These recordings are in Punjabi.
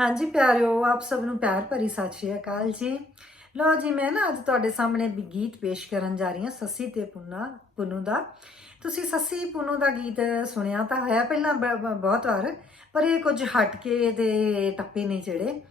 ਹਾਂਜੀ ਪਿਆਰਿਓ, ਆਪ ਸਭ ਨੂੰ ਪਿਆਰ ਭਰੀ ਸਤਿ ਸ਼੍ਰੀ ਅਕਾਲ ਜੀ। ਲੋ ਜੀ, ਮੈਂ ਨਾ ਅੱਜ ਤੁਹਾਡੇ ਸਾਹਮਣੇ ਵੀ ਗੀਤ ਪੇਸ਼ ਕਰਨ ਜਾ ਰਹੀ ਹਾਂ, ਸੱਸੀ ਤੇ ਪੁੰਨਾ, ਪੁੰਨੂ ਦਾ। ਤੁਸੀਂ ਸੱਸੀ ਪੁੰਨੂ ਦਾ ਗੀਤ ਸੁਣਿਆ ਤਾਂ ਹੋਇਆ ਪਹਿਲਾਂ ਬ- ਬਹੁਤ ਵਾਰ, ਪਰ ਇਹ ਕੁਝ ਹਟ ਕੇ ਦੇ ਟੱਪੇ ਨਹੀਂ ਜਿਹੜੇ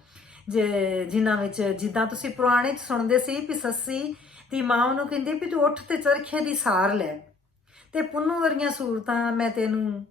ਜੇ ਜਿਨ੍ਹਾਂ ਵਿੱਚ ਜਿੱਦਾਂ ਤੁਸੀਂ ਪੁਰਾਣੇ ਚ ਸੁਣਦੇ ਸੀ ਵੀ ਸੱਸੀ ਦੀ ਮਾਂ ਉਹਨੂੰ ਕਹਿੰਦੀ ਵੀ ਤੂੰ ਉੱਠ ਤੇ ਚਰਖੇ ਦੀ ਸਾਰ ਲੈ। ਤੇ ਪੁੰਨੂ ਵਰਗੀਆਂ ਸੂਰਤਾਂ ਮੈਂ ਤੈਨੂੰ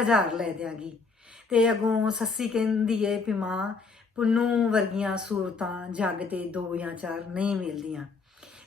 ਹਜ਼ਾਰ ਲੈ ਦਿਆਂਗੀ। ਤੇ ਅਗੋਂ ਸੱਸੀ ਕਹਿੰਦੀ ਏ ਵੀ ਮਾਂ, ਪੁੰਨੂ ਵਰਗੀਆਂ ਸੂਰਤਾਂ ਜੱਗ ਤੇ ਦੋ ਜਾਂ ਚਾਰ ਨਹੀਂ ਮਿਲਦੀਆਂ।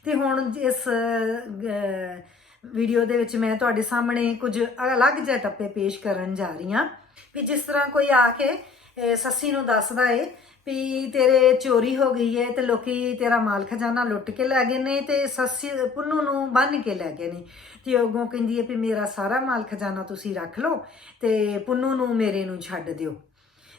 ਤੇ ਹੁਣ ਇਸ ਵੀਡੀਓ ਦੇ ਵਿੱਚ ਮੈਂ ਤੁਹਾਡੇ ਸਾਹਮਣੇ ਕੁਝ ਅਲੱਗ ਜਿਹੇ ਟੱਪੇ ਪੇਸ਼ ਕਰਨ ਜਾ ਰਹੀ ਹਾਂ ਵੀ ਜਿਸ ਤਰ੍ਹਾਂ ਕੋਈ ਆ ਕੇ ਸੱਸੀ ਨੂੰ ਦੱਸਦਾ ਏ ਵੀ ਤੇਰੇ ਚੋਰੀ ਹੋ ਗਈ ਹੈ ਤੇ ਲੋਕੀ ਤੇਰਾ ਮਾਲ ਖਜ਼ਾਨਾ ਲੁੱਟ ਕੇ ਲੈ ਗਏ ਨੇ ਤੇ ਸੱਸੀ ਪੁੰਨੂ ਨੂੰ ਬੰਨ ਕੇ ਲੈ ਗਏ ਨੇ। ਤੇ ਉਹ ਅੱਗੋਂ ਕਹਿੰਦੀ ਹੈ ਵੀ ਮੇਰਾ ਸਾਰਾ ਮਾਲ ਖਜ਼ਾਨਾ ਤੁਸੀਂ ਰੱਖ ਲਓ ਤੇ ਪੁੰਨੂ ਨੂੰ ਮੇਰੇ ਨੂੰ ਛੱਡ ਦਿਓ।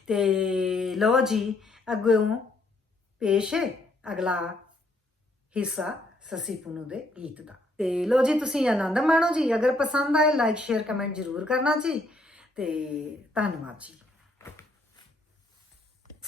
ਤੇ ਲਓ ਜੀ, ਅੱਗੋਂ ਪੇਸ਼ ਹੈ ਅਗਲਾ ਹਿੱਸਾ ਸੱਸੀ ਪੁੰਨੂ ਦੇ ਗੀਤ ਦਾ। ਤੇ ਲਓ ਜੀ, ਤੁਸੀਂ ਆਨੰਦ ਮਾਣੋ ਜੀ। ਅਗਰ ਪਸੰਦ ਆਏ ਲਾਈਕ ਸ਼ੇਅਰ ਕਮੈਂਟ ਜ਼ਰੂਰ ਕਰਨਾ ਜੀ। ਤੇ ਧੰਨਵਾਦ ਜੀ।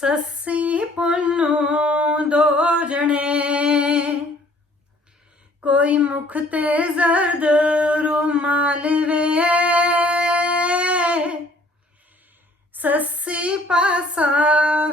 ਸੱਸੀ ਪੁੰਨੂ ਦੋ ਜਣੇ। ਕੋਈ ਮੁਖ ਤੇ ਜ਼ਰਦ ਰੁਮਾਲ ਵੇ ਸੱਸੀ ਪਾਸਾ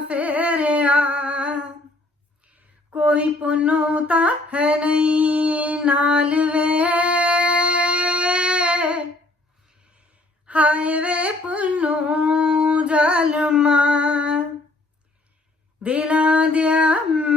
ਫੇਰਿਆ। ਕੋਈ ਪੁੰਨੂ ਤਾਂ ਹੈ ਨਹੀਂ।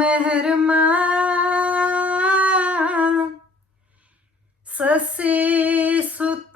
ਮਹਿਰਮਾ ਸੱਸੀ ਸੁੱਤੀ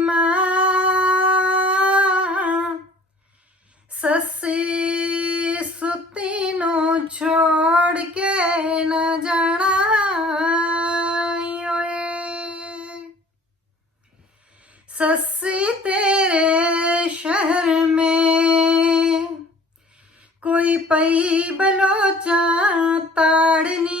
ਕੋਈ ਪਈ ਬਲੋਚਾਂ ਤਾੜਨੀ।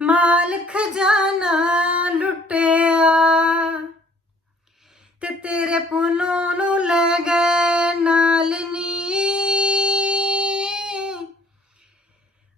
ਮਾਲ ਖਜ਼ਾਨਾ ਲੁੱਟਿਆ ਤੇ ਤੇਰੇ ਪੁੰਨੂ ਨੂੰ ਲੈ ਗਏ ਨਾਲ ਨੀ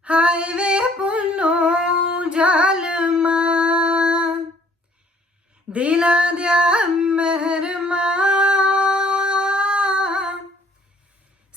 ਹਾਏ ਵੇ ਪੁੰਨੂ ਜ਼ਾਲਮਾ, ਦਿਲਾਂ ਦਿਆ ਮਹਿਰਮਾ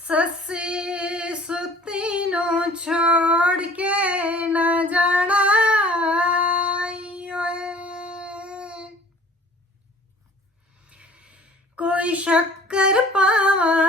ਸੱਸੀ ਸੁੱਤੀ ਨੂੰ ਛੋੜ ਕੇ ਨਾ ਜਾਣਾ ਓਏ। ਕੋਈ ਸ਼ੱਕਰ ਪਾਵਾ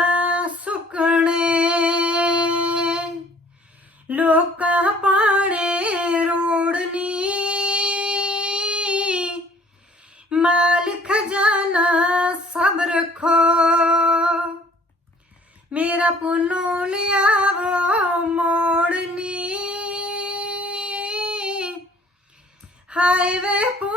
ਮੇਰਾ ਪੁੰਨੂ ਲਿਆਵੋ ਮੋੜਨੀ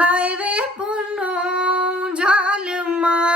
ਹਾਏ ਵੇ ਪੁੰਨੂ ਜ਼ਾਲਮਾ।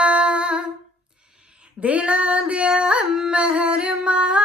ਦਿਲਾਂ ਦਿਆ ਮਹਿਰਮਾ।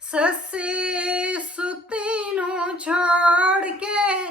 ਸੱਸੀ ਸੁੱਤੀ ਨੂੰ ਛੋੜ ਕੇ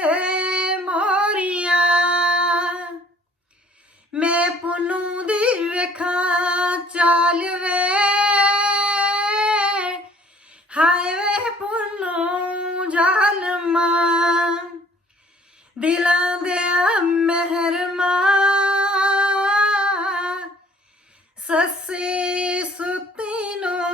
hey, hey,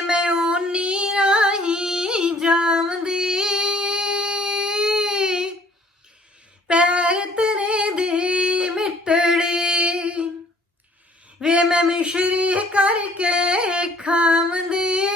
ਮੈਂ ਉਨੀ ਰਾਹੀ ਜਾਵਦੀ। ਪੈਰ ਤੇਰੇ ਦੀ ਮਿੱਟੜੀ ਵੇ ਮੈਂ ਮਿਸ਼ਰੀ ਕਰਕੇ ਖਾਵਦੀ।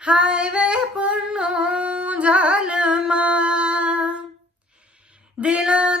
ਹਾਏ ਵੇ ਪੁੰਨੂ ਜ਼ਾਲਮਾ, ਦਿਲਾਂ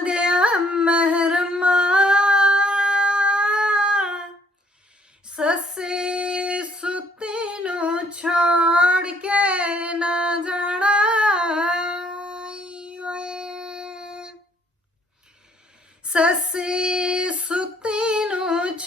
ਸੱਸੇ ਸੁੱਤੀ ਨੂੰ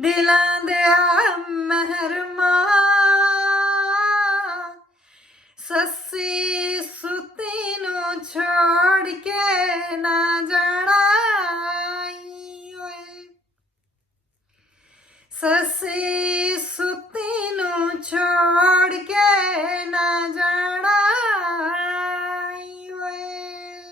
ਦਿਲਾਂ ਦੇ ਮਹਿਰਮਾ। ਸੱਸੀ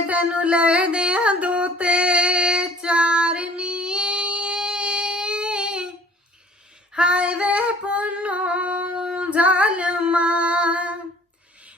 ਮੈਂ ਤੈਨੂੰ ਲੈ ਦਿਆਂ ਦੋ ਤੇ ਚਾਰਨੀ ਹਾਏ ਵੇ ਪੁੰਨੂ ਜ਼ਾਲਮਾ,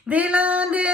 ਦਿਲਾਂ ਦੇ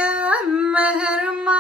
ਮਹਿਰਮਾ।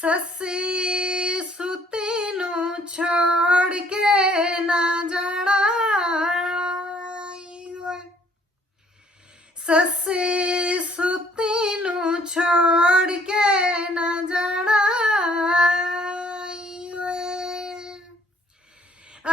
ਸੱਸੀ ਸੁੱਤੀ ਨੂੰ ਛੋੜ ਕੇ ਨਾ ਜਾਣਾ। ਸੱਸੀ ਛੋੜ ਕੇ ਨਾ ਜਾਣਾ ਓਏ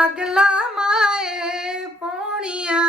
ਅਗਲਾ ਮਾਏ ਪੋਣੀਆਂ,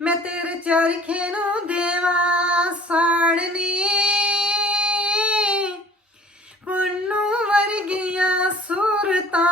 ਮੈਂ ਤੇਰੇ ਚਰਖੇ ਨੂੰ ਦੇਵਾਂ ਸਾੜਨੀ। ਪੁੰਨੂ ਵਰਗੀਆਂ ਸੂਰਤਾਂ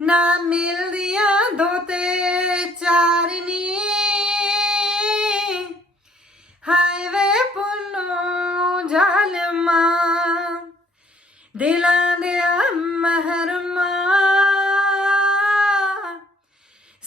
ਨਾ ਮਿਲ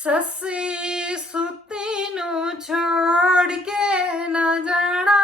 ਸੱਸੀ ਸੁੱਤੀ ਨੂੰ ਛੋੜ ਕੇ ਨਾ ਜਾਣਾ।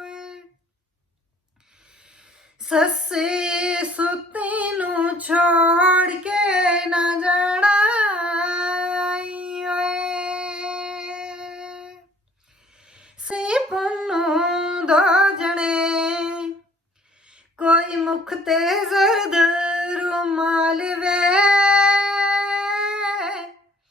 ਓਏ। ਸੱਸੀ ਸੁੱਤੀ ਨੂੰ ਛੋੜ ਕੇ ਨਾ ਜਾਣਾ। ਈ ਓਏ। ਸੀ ਪੁੰਨੂ ਦੋ ਜਣੇ। ਕੋਈ ਮੁਖ ਤੇ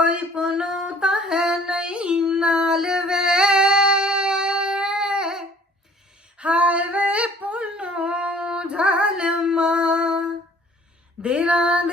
ਕੋਈ ਪੁਨੂ ਤਾਂ ਹੈ ਨਹੀਂ ਨਾਲ ਵੇ। ਹਾਏ ਵੇ ਪੁਨੂ ਝਾਲਮਾ ਦਿਲਾਂ